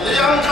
你的